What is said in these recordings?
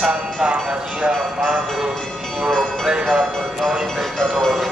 Santa Maria, Madre di Dio, prega per noi peccatori,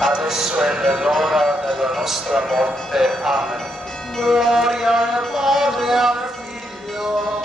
adesso è nell'ora della nostra morte. Amen. Gloria al Padre, al Figlio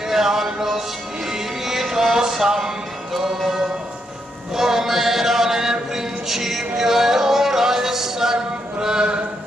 e allo Spirito Santo, come era nel principio e ora e sempre,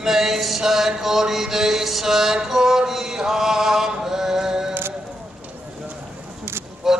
nei secoli dei secoli.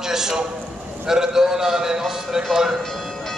Gesù, perdona le nostre colpe,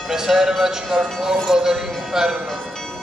preservaci dal fuoco dell'inferno,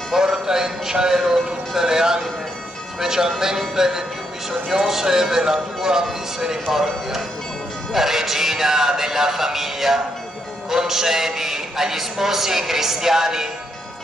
porta in cielo tutte le anime, specialmente le più bisognose della tua misericordia. Regina della famiglia, concedi agli sposi cristiani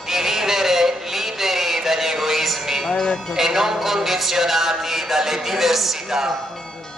di vivere liberi dagli egoismi e non condizionati dalle diversità,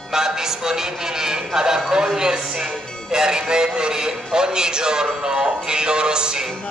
ma disponibili ad accogliersi e a ripetere ogni giorno il loro sì.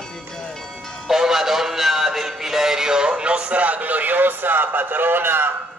O Madonna del Pilerio, nostra gloriosa patrona,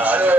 아,